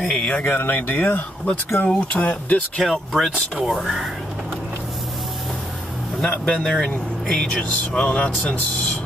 Hey, I got an idea. Let's go to that discount bread store. I've not been there in ages. Well, not since,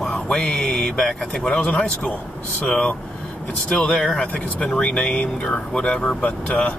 wow, way back, I think, when I was in high school. So it's still there. I think it's been renamed or whatever, but uh,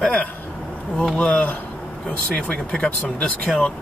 yeah, we'll uh, go see if we can pick up some discount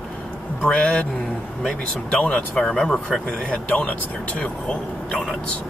bread and maybe some donuts. If I remember correctly, they had donuts there too. Oh, donuts.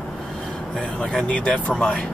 Yeah, like I need that for my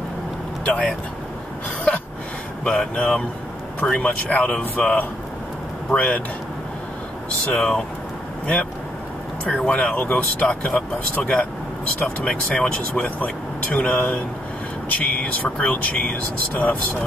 diet. but I'm pretty much out of uh, bread. So, yep. Figure why not? We'll go stock up. I've still got stuff to make sandwiches with, like tuna and cheese for grilled cheese and stuff. So,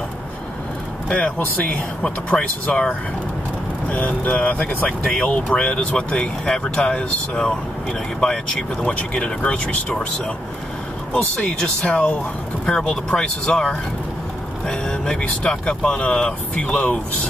yeah, we'll see what the prices are. And uh, I think it's like day old bread is what they advertise. So, you know, you buy it cheaper than what you get at a grocery store. So, we'll see just how comparable the prices are and maybe stock up on a few loaves.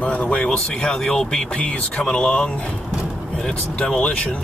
By the way, we'll see how the old BP is coming along and its demolition.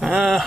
Uh,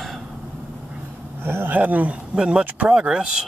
well, hadn't been much progress.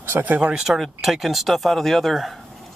Looks like they've already started taking stuff out of the other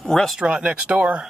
restaurant next door.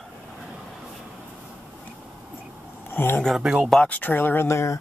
Yeah, got a big old box trailer in there.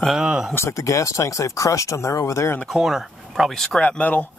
Uh, looks like the gas tanks, they've crushed them. They're over there in the corner. Probably scrap metal.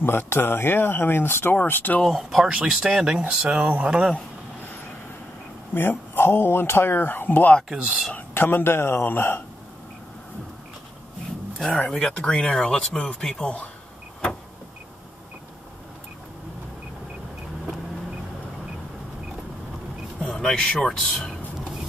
But uh, yeah, I mean, the store is still partially standing, so I don't know. Yep, whole entire block is coming down. All right, we got the green arrow. Let's move, people. Oh, nice shorts.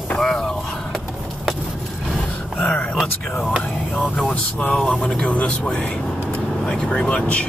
Wow. All right, let's go. Y'all going slow. I'm going to go this way. Thank you very much.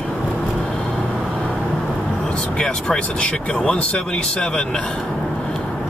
The gas price at the shit go? 177.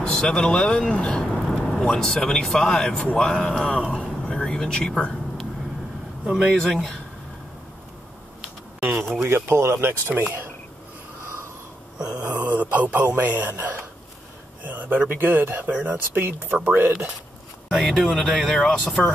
7-Eleven, 175. Wow. They're even cheaper. Amazing. Mm, we got pulling up next to me. Oh, the Popo Man. Yeah, better be good. Better not speed for bread. How you doing today there, Ossifer?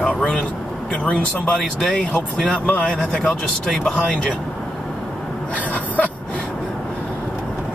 Out ruining, gonna ruin somebody's day? Hopefully not mine. I think I'll just stay behind you.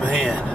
Man.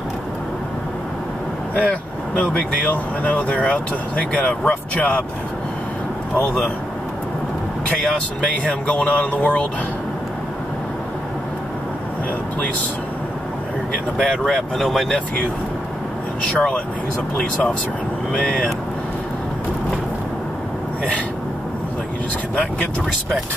Eh, no big deal. I know they're out to, they've got a rough job. All the chaos and mayhem going on in the world. Yeah, the police getting a bad rap. I know my nephew in Charlotte, he's a police officer, and man, yeah, like you just cannot get the respect.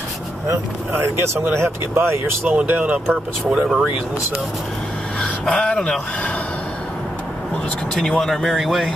Well, I guess I'm going to have to get by. You're slowing down on purpose for whatever reason, so I don't know. We'll just continue on our merry way.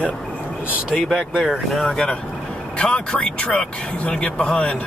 Yep, just stay back there. Now I got a concrete truck. He's going to get behind.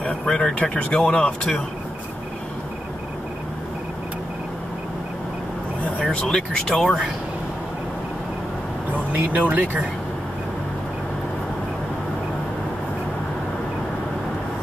Yeah, radar detector's going off too. Yeah, there's a liquor store. Don't need no liquor.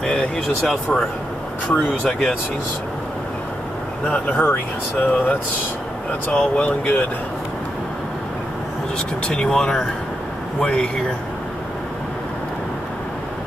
Yeah, he's just out for a cruise, I guess. He's not in a hurry, so that's that's all well and good. We'll just continue on our way here.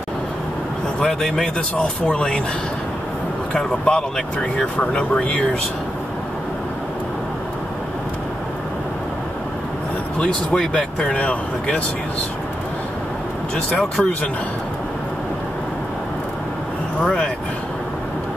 I'm glad they made this all four lane. Kind of a bottleneck through here for a number of years. The police is way back there now. I guess he's just out cruising. Alright.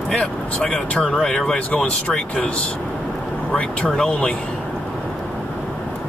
Yep, so I gotta turn right. Everybody's going straight because right turn only.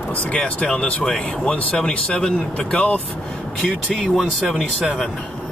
What's the gas down this way? 177, the Gulf, QT 177.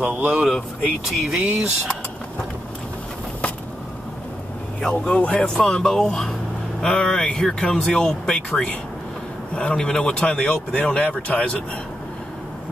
A load of ATVs. Y'all go have fun, Bo. Alright, here comes the old bakery. I don't even know what time they open, they don't advertise it.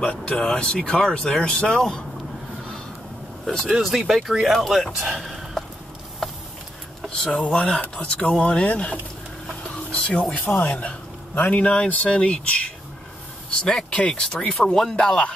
But uh, I see cars there, so this is the bakery outlet. So why not? Let's go on in. See what we find. 99 cent each. Snack cakes, three for one dollar.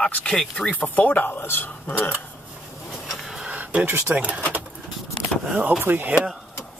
Box cake, three for four dollars. Interesting. Well, hopefully, yeah,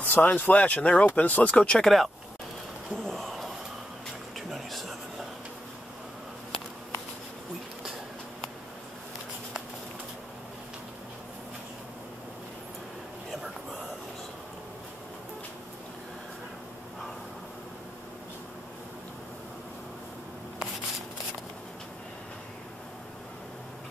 signs flashing. They're open, so let's go check it out. Two ninety seven. Wheat. Hamburger buns.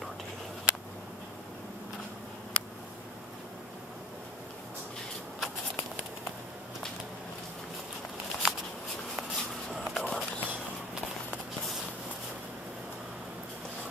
Tortillas. Uh, donuts.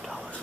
Dollar.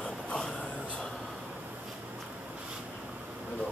Red pies. Hello.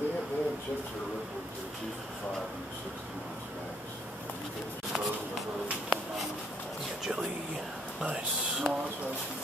They chips are liquid, they're two for five and sixteen ounce bags. You get those or those sometimes. Yeah, jelly. Nice. No, that's what I think.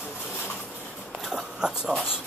Hot sauce.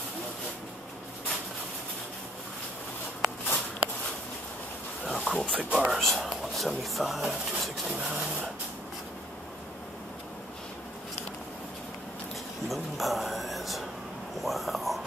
Oh, cool. Fig bars. 175, 269. Moon pies. Wow.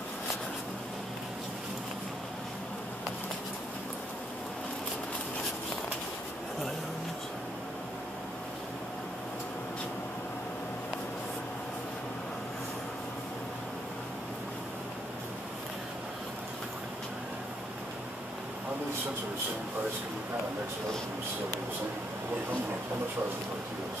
How many cents are the same price, can you kind of mix it up and still be the same? What, how much, how much are the tortillas?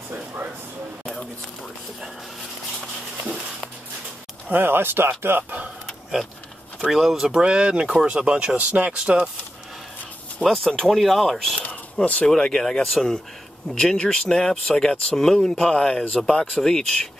Same price. Yeah, I'll get some worth. Well, I stocked up. Got three loaves of bread and, of course, a bunch of snack stuff. Less than $20. Let's see what I get. I got some ginger snaps. I got some moon pies, a box of each.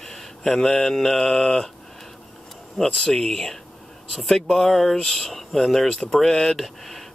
And then, uh, let's see, some fig bars. Then there's the bread.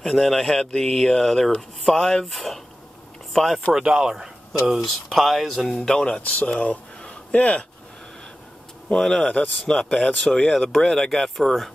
And then I had the, uh, there were five, five for a dollar. Those pies and donuts. So, yeah. Why not? That's not bad. So, yeah, the bread I got for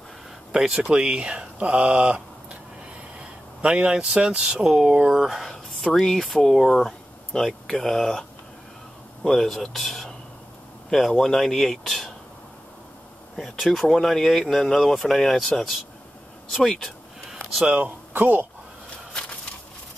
basically uh, 99 cents or three for like, uh, what is it? Yeah, 198. Yeah, two for 198 and then another one for 99 cents. Sweet. So, cool.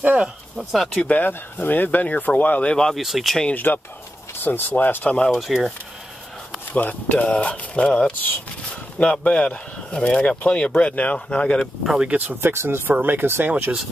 Yeah, that's not too bad. I mean, they've been here for a while. They've obviously changed up since last time I was here. But, uh, no, that's not bad. I mean, I got plenty of bread now. Now I got to probably get some fixings for making sandwiches.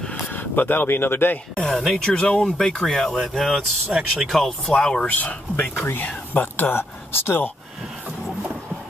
But that'll be another day. Nature's Own Bakery Outlet. Now, it's actually called Flowers Bakery. But, uh, still,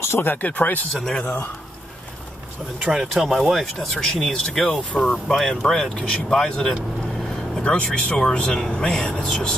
still got good prices in there, though. So I've been trying to tell my wife that's where she needs to go for buying bread because she buys it at the grocery stores, and man, it's just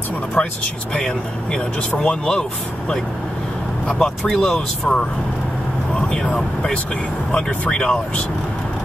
some of the prices she's paying, you know, just for one loaf. Like, I bought three loaves for, well, you know, basically under three dollars.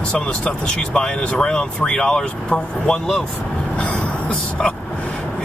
Some of the stuff that she's buying is around three dollars per one loaf. so,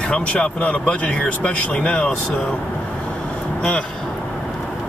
I'm shopping on a budget here, especially now. So, uh,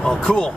well, cool.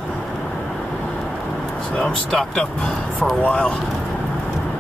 So I'm stocked up for a while.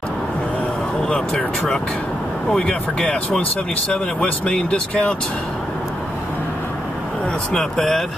Uh, hold up there, truck. What we got for gas? 177 at West Main discount. That's not bad.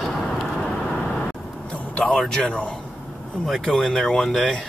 Dollar General. I might go in there one day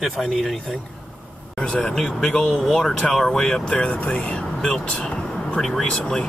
if I need anything. There's that new big old water tower way up there that they built pretty recently.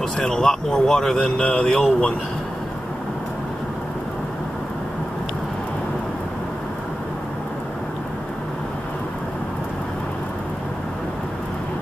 To handle a lot more water than uh, the old one.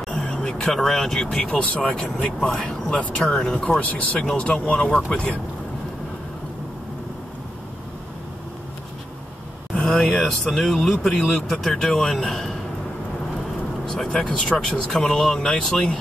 Let me cut around you people so I can make my left turn. And of course, these signals don't want to work with you. Ah, yes, the new loopity loop that they're doing. Looks like that construction is coming along nicely.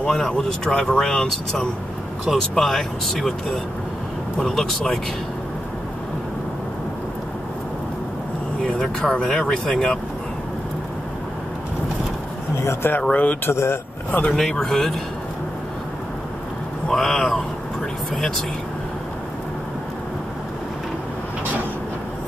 Why not? We'll just drive around since I'm close by. We'll see what the what it looks like. Yeah, they're carving everything up. And you got that road to that other neighborhood. Wow, pretty fancy.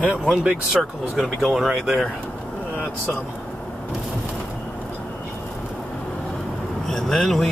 Yeah, one big circle is going to be going right there. That's um. And then we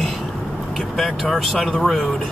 get back to our side of the road.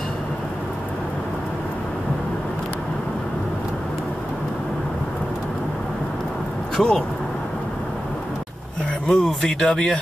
Cool. All right, move VW.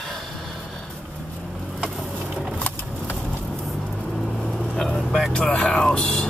Uh, back to the house.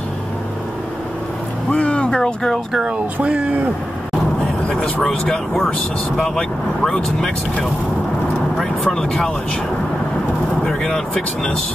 Woo, girls, girls, girls, woo. Man, I think this road's gotten worse. This is about like roads in Mexico, right in front of the college. Better get on fixing this.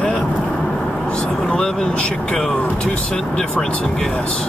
Yeah, 7 Eleven Chico, two cent difference in gas.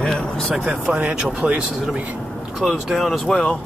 Yeah, looks like that financial place is going to be closed down as well.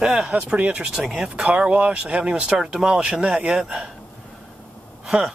Yeah, that's pretty interesting. They have car wash. They haven't even started demolishing that yet. Huh.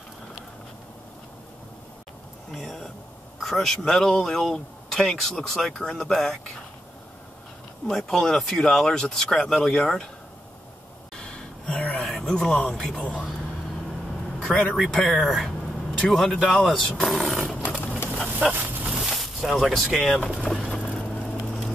Yeah, crushed metal. The old tanks looks like are in the back. Might pull in a few dollars at the scrap metal yard. All right, move along, people. Credit repair, two hundred dollars. Sounds like a scam.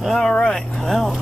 All right, well,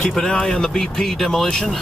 keep an eye on the BP demolition.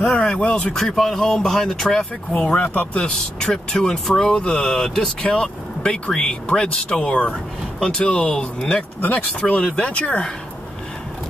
All right, well, as we creep on home behind the traffic, we'll wrap up this trip to and fro the discount bakery bread store. Until ne- the next thrilling adventure,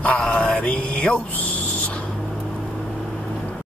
adios.